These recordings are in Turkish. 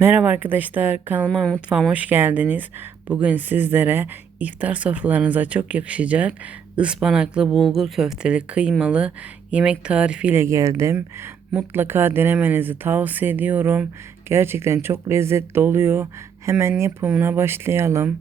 Merhaba arkadaşlar, kanalıma mutfağıma hoş geldiniz. Bugün sizlere iftar sofralarınıza çok yakışacak ıspanaklı bulgur köfteli kıymalı yemek tarifiyle geldim. Mutlaka denemenizi tavsiye ediyorum. Gerçekten çok lezzetli oluyor. Hemen yapımına başlayalım.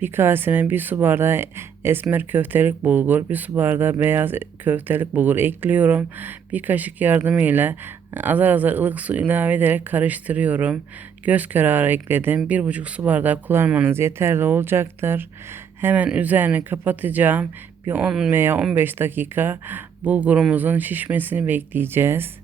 Bir kaseme bir su bardağı esmer köftelik bulgur, bir su bardağı beyaz köftelik bulgur ekliyorum. Bir kaşık yardımıyla azar azar ılık su ilave ederek karıştırıyorum. Göz kararı ekledim. Bir buçuk su bardağı kullanmanız yeterli olacaktır. Hemen üzerine kapatacağım. Bir 10 veya 15 dakika bulgurumuzun şişmesini bekleyeceğiz.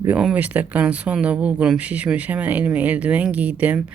Bir 15 dakikanın sonunda bulgurum şişmiş. Hemen elime eldiven giydim.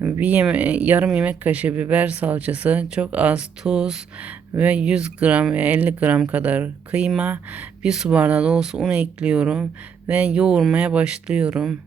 Bir yeme yarım yemek kaşığı biber salçası, çok az tuz ve 100 gram ve 50 gram kadar kıyma, bir su bardağı dolusu un ekliyorum ve yoğurmaya başlıyorum.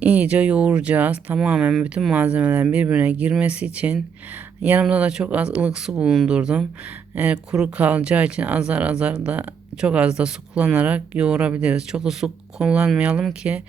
İyice yoğuracağız. Tamamen bütün malzemelerin birbirine girmesi için. Yanımda da çok az ılık su bulundurdum. Eğer kuru kalacağı için azar azar da çok az da su kullanarak yoğurabiliriz. Çok da su kullanmayalım ki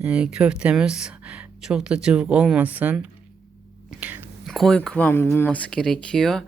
e, köftemiz çok da cıvık olmasın. Koyu kıvam bulması gerekiyor.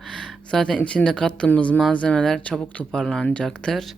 Zaten içinde kattığımız malzemeler çabuk toparlanacaktır.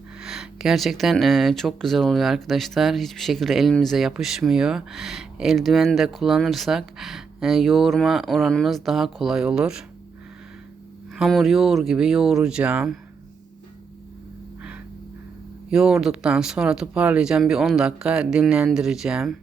Gerçekten e, çok güzel oluyor arkadaşlar. Hiçbir şekilde elimize yapışmıyor. Eldiven de kullanırsak e, yoğurma oranımız daha kolay olur. Hamur yoğur gibi yoğuracağım. Yoğurduktan sonra toparlayacağım. Bir 10 dakika dinlendireceğim.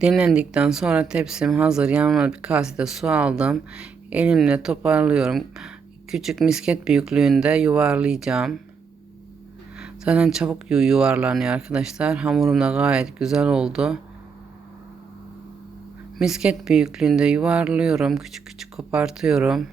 Dinlendikten sonra tepsim hazır. Yanıma bir kasede su aldım. Elimle toparlıyorum. Küçük misket büyüklüğünde yuvarlayacağım. Zaten çabuk yuvarlanıyor arkadaşlar. Hamurum da gayet güzel oldu. Misket büyüklüğünde yuvarlıyorum. Küçük küçük kopartıyorum.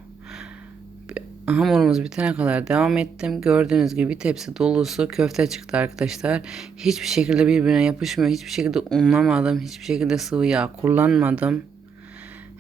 Hamurumuz bitene kadar devam ettim. Gördüğünüz gibi bir tepsi dolusu köfte çıktı arkadaşlar. Hiçbir şekilde birbirine yapışmıyor. Hiçbir şekilde unlamadım. Hiçbir şekilde sıvı yağ kullanmadım.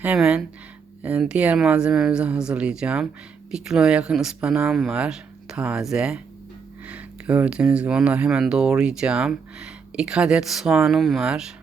Hemen e, diğer malzememizi hazırlayacağım. Bir kiloya yakın ıspanağım var. Taze. Gördüğünüz gibi onları hemen doğrayacağım. 2 adet soğanım var.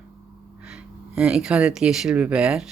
2 adet yeşil biber.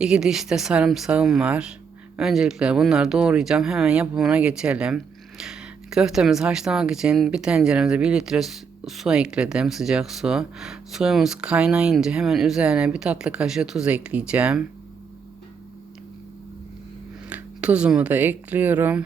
2 diş de sarımsağım var. Öncelikle bunları doğrayacağım. Hemen yapımına geçelim. Köftemizi haşlamak için bir tenceremize 1 litre su ekledim. Sıcak su. Suyumuz kaynayınca hemen üzerine bir tatlı kaşığı tuz ekleyeceğim. Tuzumu da ekliyorum.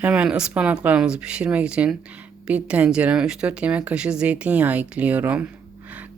Hemen ıspanaklarımızı pişirmek için bir tencereme 3-4 yemek kaşığı zeytinyağı ekliyorum.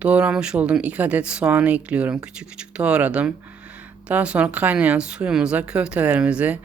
Doğramış olduğum 2 adet soğanı ekliyorum. Küçük küçük doğradım. Daha sonra kaynayan suyumuza köftelerimizi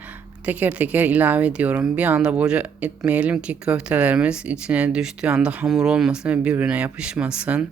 teker teker ilave ediyorum. Bir anda boca etmeyelim ki köftelerimiz içine düştüğü anda hamur olmasın ve birbirine yapışmasın.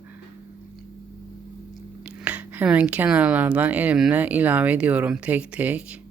Hemen kenarlardan elimle ilave ediyorum tek tek.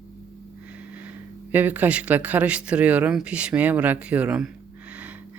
Ve bir kaşıkla karıştırıyorum, pişmeye bırakıyorum.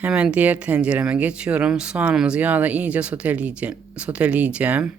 Hemen diğer tencereme geçiyorum. Soğanımızı yağda iyice soteleyeceğim.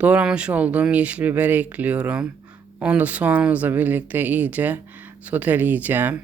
Doğramış olduğum yeşil biber ekliyorum. Onu da soğanımızla birlikte iyice soteleyeceğim.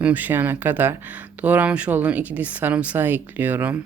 Yumuşayana kadar. Doğramış olduğum iki diş sarımsağı ekliyorum.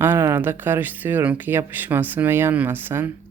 Ara ara da karıştırıyorum ki yapışmasın ve yanmasın.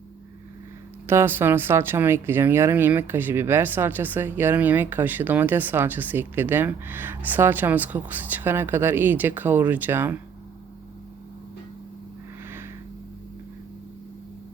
Daha sonra salçamı ekleyeceğim. Yarım yemek kaşığı biber salçası, yarım yemek kaşığı domates salçası ekledim. Salçamız kokusu çıkana kadar iyice kavuracağım.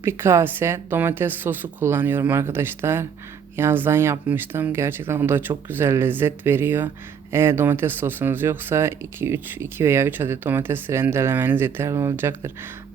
Bir kase domates sosu kullanıyorum arkadaşlar. Yazdan yapmıştım. Gerçekten o da çok güzel lezzet veriyor. Eğer domates sosunuz yoksa 2 3 2 veya 3 adet domates rendelemeniz yeterli olacaktır.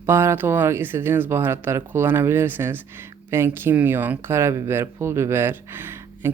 Baharat olarak istediğiniz baharatları kullanabilirsiniz. Ben kimyon, karabiber, pul biber,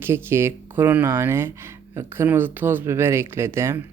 kekik, kuru nane ve kırmızı toz biber ekledim.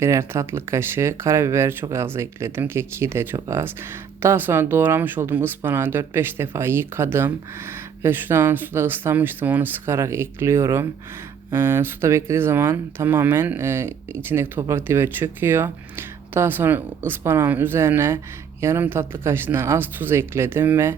Birer tatlı kaşığı. Karabiberi çok az ekledim. Kekiği de çok az. Daha sonra doğramış olduğum ıspanağı 4-5 defa yıkadım. Ve şu an suda ıslamıştım. Onu sıkarak ekliyorum. E, suda beklediği zaman tamamen e, içindeki toprak dibe çöküyor. Daha sonra ıspanağın üzerine yarım tatlı kaşığından az tuz ekledim ve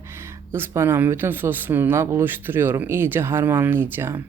ıspanağın bütün sosumla buluşturuyorum. İyice harmanlayacağım.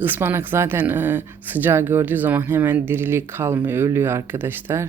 Ispanak zaten e, sıcağı gördüğü zaman hemen diriliği kalmıyor, ölüyor arkadaşlar.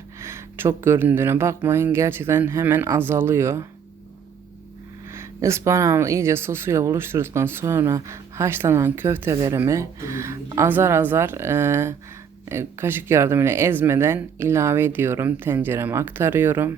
Çok göründüğüne bakmayın. Gerçekten hemen azalıyor. Ispanağımı iyice sosuyla buluşturduktan sonra haşlanan köftelerimi azar azar e, e, kaşık yardımıyla ezmeden ilave ediyorum. Tencereme aktarıyorum.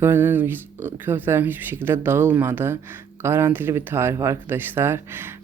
Gördüğünüz gibi hiç, köftelerim hiçbir şekilde dağılmadı. Garantili bir tarif arkadaşlar.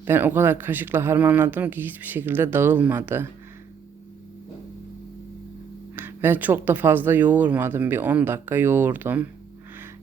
Ben o kadar kaşıkla harmanladım ki hiçbir şekilde dağılmadı. Ve çok da fazla yoğurmadım. Bir 10 dakika yoğurdum.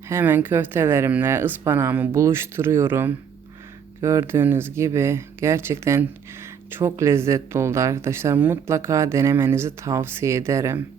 Hemen köftelerimle ıspanağımı buluşturuyorum. Gördüğünüz gibi gerçekten çok lezzetli oldu arkadaşlar. Mutlaka denemenizi tavsiye ederim.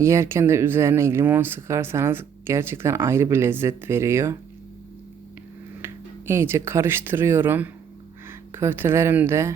Yerken de üzerine limon sıkarsanız gerçekten ayrı bir lezzet veriyor. İyice karıştırıyorum. Köftelerim de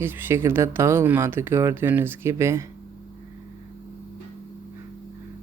hiçbir şekilde dağılmadı gördüğünüz gibi.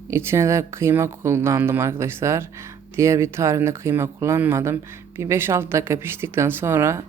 İçine de kıyma kullandım arkadaşlar. Diğer bir tarifinde kıyma kullanmadım. Bir 5-6 dakika piştikten sonra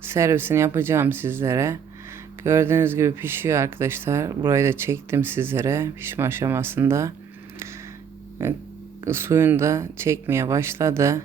servisini yapacağım sizlere. Gördüğünüz gibi pişiyor arkadaşlar. Burayı da çektim sizlere pişme aşamasında. Suyunu da çekmeye başladı.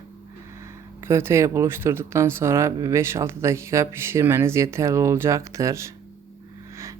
Köfteyle buluşturduktan sonra bir 5-6 dakika pişirmeniz yeterli olacaktır.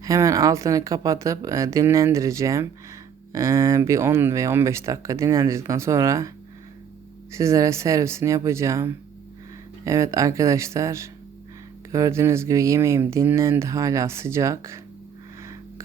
Hemen altını kapatıp e, dinlendireceğim. E, bir 10 ve 15 dakika dinlendirdikten sonra sizlere servisini yapacağım. Evet arkadaşlar gördüğünüz gibi yemeğim dinlendi hala sıcak.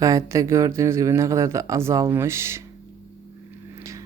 Gayet de gördüğünüz gibi ne kadar da azalmış.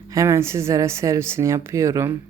Hemen sizlere servisini yapıyorum.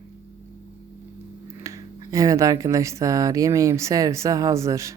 Evet arkadaşlar yemeğim servise hazır.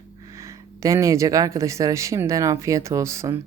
Deneyecek arkadaşlara şimdiden afiyet olsun.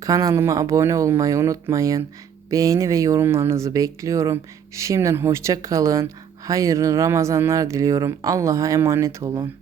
Kanalıma abone olmayı unutmayın. Beğeni ve yorumlarınızı bekliyorum. Şimdiden hoşça kalın. Hayırlı Ramazanlar diliyorum. Allah'a emanet olun.